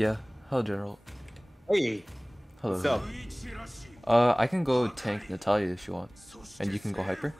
Yeah. Hello, general. Hey. Hello. What's up? Uh, I can go tank Natalia if you want, and you can go hyper.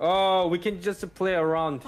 Oh, we can just play around.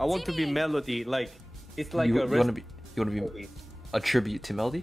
I want to be melody, like it's like you, a. You want to be? You want to be a tribute to melody?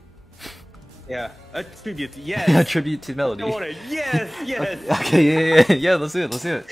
Yeah, a tribute. Yes. a tribute to melody. Yes, yes. okay, yeah, yeah, yeah. Let's do it. Let's do it.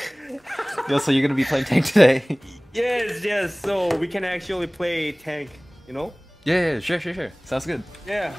yeah, so you're gonna be playing tank today. yes, yes. So we can actually play tank. You know yeah, yeah, sure, sure, sure. Sounds good. Yeah.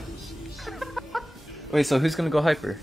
Wait, so who's gonna go hyper?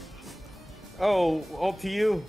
Oh, up to you.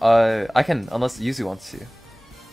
Uh, I can, unless Yuzu wants to.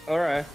All right.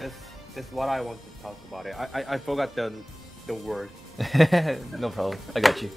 That's that's what I want to talk about it. I I, I forgot the the word no problem. I got you.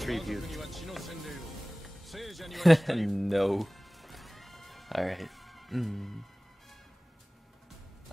tribute. no. Alright. Mm.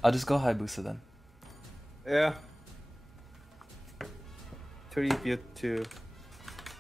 I'll just go Hayabusa then. Yeah. Tribute to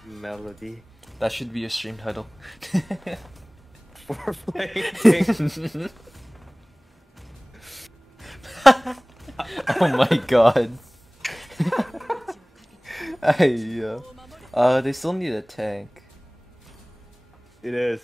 melody That should be a stream title. for playing oh my god. I, uh, uh, they still need a tank. It is.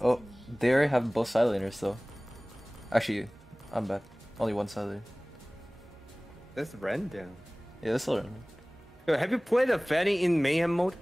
Oh, they already have both sideliners though. Actually, I'm bad. Only one sideliner. That's random. Yeah, that's random. Yo, Have you played a Fanny in Mayhem mode?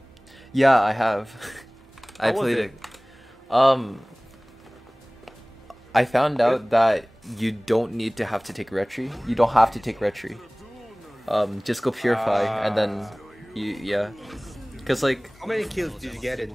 Yeah, I have. I played it? it. Um, I found out that you don't need to have to take retry. You don't have to take retry. Um, just go purify and then you yeah. Cause like How many kills did you get it?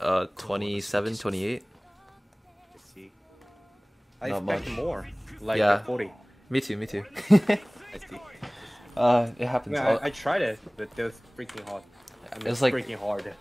uh 27, 28. I Not expect much. more. Like Yeah. uh, 40. Me too, me too. I see. uh, it happens. Yeah, I, I tried it, but it was freaking hard. I mean, It's like- freaking hard.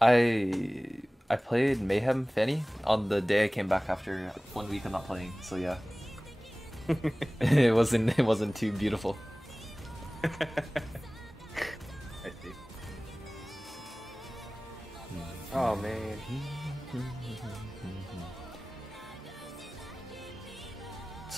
I I played Mayhem Fanny on the day I came back after one week of not playing. So yeah, it wasn't it wasn't too beautiful. I see. Oh man.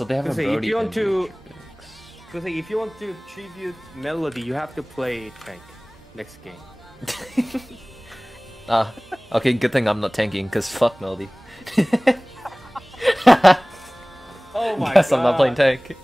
So they have a Because, if you want to- Because if you want to tribute melody, you have to play tank next game. Ah, okay. Good thing I'm not tanking, cause fuck Melody. Oh my Yes, I'm not playing tank.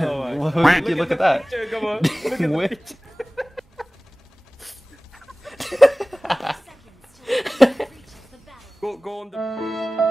Oh my Look God. at- look at that. picture, come on. Look at the Wait. picture. Go, go on the.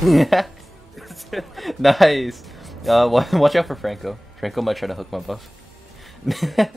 nice. Uh, watch out for Franco. Franco might try to hook my buff.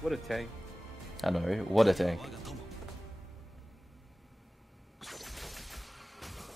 What a tank. I know, right? What a tank.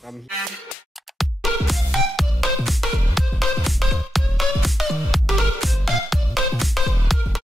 I'm